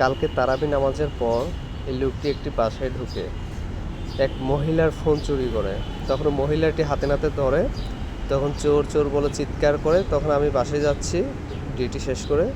কালকে তারাবি নামাজের পর এই লোকটি একটি বাসায় ঢুকে এক মহিলার ফোন চুরি করে। তখন মহিলাটি হাতে নাতে ধরে, তখন চোর চোর বলে চিৎকার করে, তখন আমি বাসায় যাচ্ছি, ডিউটি শেষ করে,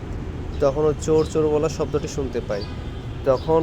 তখন ও চোর চোর বলা শব্দটি শুনতে পাই। তখন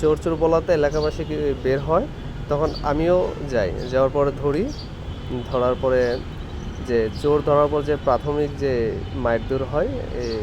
চোর চোর বলাতে এলাকাবাসী বের হয়, তখন আমিও যাই। যাওয়ার পরে ধরি, ধরার পরে যে চোর ধরার পর যে প্রাথমিক যে মাইট দূর হয়, এই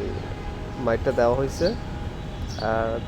মাইটটা দেওয়া হয়েছে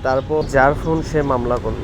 তারপর যার ফোন সে মামলা করল।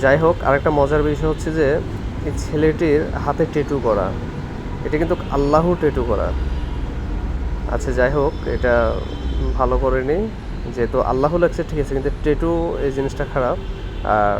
যাই হোক, আরেকটা মজার বিষয় হচ্ছে যে, এই ছেলেটির হাতে টেটু করা। এটা কিন্তু আল্লাহ টেটু করা। আচ্ছা যাই হোক, এটা ভালো করেনি যেহেতু আল্লাহ লাগছে, ঠিক আছে, কিন্তু টেটু এই জিনিসটা খারাপ। আর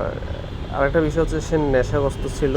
আরেকটা বিষয় হচ্ছে, সে নেশাগ্রস্ত ছিল।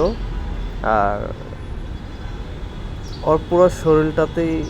আর ওর পুরো শরীরটাতেই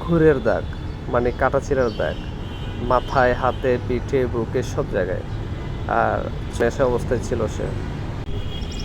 ঘুরের দাগ মানে কাটাচিরার দাগ। মাথায়, হাতে, পিঠে, বুকে, সব জায়গায়। আর নেশা অবস্থায় ছিল সে।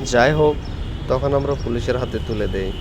যাই হোক, তখন আমরা পুলিশের হাতে তুলে দেই।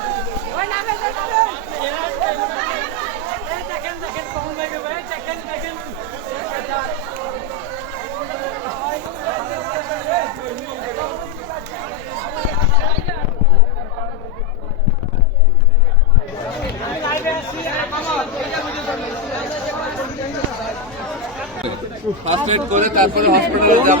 ফার্স্ট এড করে তারপরে হসপিটালে যাব।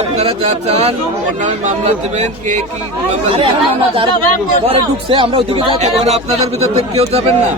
আপনারা যা চান ওর নামে মামলা দেবেন কে কি মামলা ঘরে ঢুকছে আমরা ওইদিকে যাই এখন আপনাদের ভিতর থেকে কেউ যাবেন না?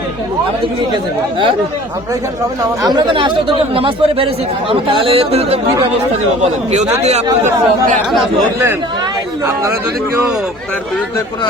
হ্যাঁ? আমরা তো নাস্তা থেকে নামাজ পড়ে বেরিয়েছি তাহলে এর বিরুদ্ধে কি ব্যবস্থা নিব বলেন? কেউ যদি আপনাদের পক্ষে আপনারা যদি কেউ তার বিরুদ্ধে কোনো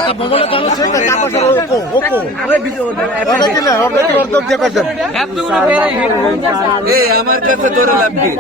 এই আমার কাছে ধরে লাভ কি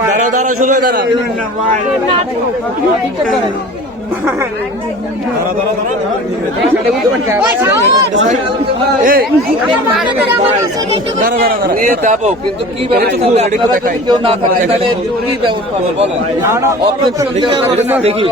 দাঁড়া দাঁড়া শুনে দাঁড়া কিন্তু কি কেউ না তাহলে কি ব্যবস্থা বলেন দেখি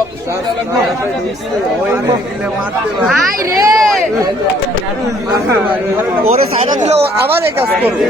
ওরে সাইডা দিলে আবার এই কাজ করবে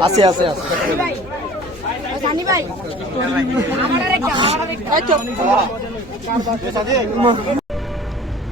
আছে আছে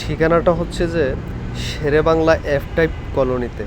ঠিকানাটা হচ্ছে যে শেরে বাংলা এফ টাইপ কলোনিতে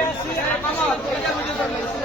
দেখেন দেখেন কখন লাগে ভাই দেখেন দেখেন